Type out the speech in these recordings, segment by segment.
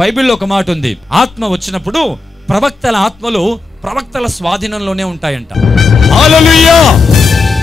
బైబిల్లో ఒక మాట ఉంది. ఆత్మ వచ్చినప్పుడు ప్రవక్తల ఆత్మలు ప్రవక్తల స్వాధీనంలోనే ఉంటాయంట.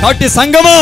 కాబట్టి సంగమా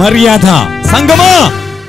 మర్యాద సంగమా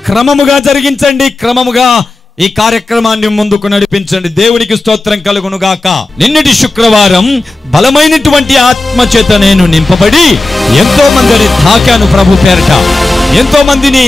క్రమముగా జరిగించండి క్రమముగా ఈ కార్యక్రమాన్ని ముందుకు నడిపించండి. దేవునికి స్తోత్రం కలుగును గాక నిన్నటి శుక్రవారం బలమైనటువంటి ఆత్మ చేత నేను నింపబడి ఎంతో మందిని తాకాను ప్రభు పేరట. ఎంతో మందిని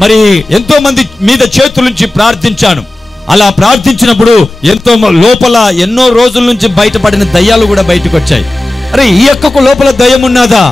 మరి ఎంతో మంది మీద చేతులుంచి ప్రార్థించాను. అలా ప్రార్థించినప్పుడు ఎంతో లోపల ఎన్నో రోజుల నుంచి బయటపడిన దయ్యాలు కూడా బయటకు వచ్చాయి అరే ఈ అక్కకు లోపల దయ్యం ఉన్నదా?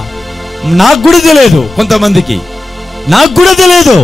నాకు కూడా తెలియదు కొంతమందికి. నాకు కూడా తెలియదు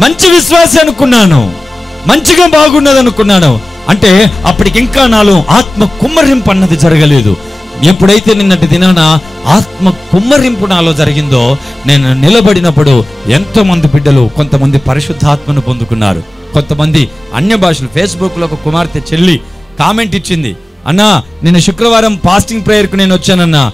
మంచి విశ్వాసం అనుకున్నాను. మంచిగా బాగున్నది అనుకున్నాను అంటే అప్పటికి ఇంకా నాలో ఆత్మ కుమ్మరింపు అన్నది జరగలేదు. ఎప్పుడైతే నిన్నటి దినాన ఆత్మ కుమ్మరింపు నాలో జరిగిందో నేను నిలబడినప్పుడు ఎంతోమంది బిడ్డలు కొంతమంది పరిశుద్ధాత్మను పొందుకున్నారు. కొంతమంది అన్య భాషలు ఫేస్బుక్లో ఒక కుమార్తె చెల్లి కామెంట్ ఇచ్చింది. అన్నా నిన్న శుక్రవారం ఫాస్టింగ్ ప్రేయర్కు నేను వచ్చానన్నా.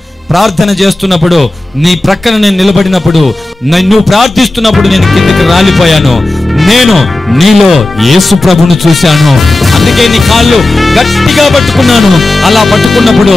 ప్రార్థన చేస్తున్నప్పుడు నీ ప్రక్కన నేను నిలబడినప్పుడు న- నువ్వు ప్రార్థిస్తున్నప్పుడు నేను కిందకి రాలిపోయాను. నేను నీలో యేసు ప్రభును చూశాను. అందుకే నీ కాళ్ళు గట్టిగా పట్టుకున్నాను. అలా పట్టుకున్నప్పుడు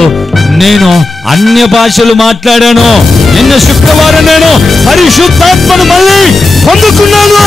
నేను అన్య భాషలు మాట్లాడాను. నిన్న శుక్రవారం నేను పరిశుద్ధాత్మను మళ్ళీ పొందుకున్నాను.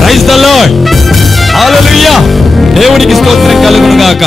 ప్రైజ్ ద లార్డ్ హల్లెలూయా స్తోత్రం కలుగును గాక.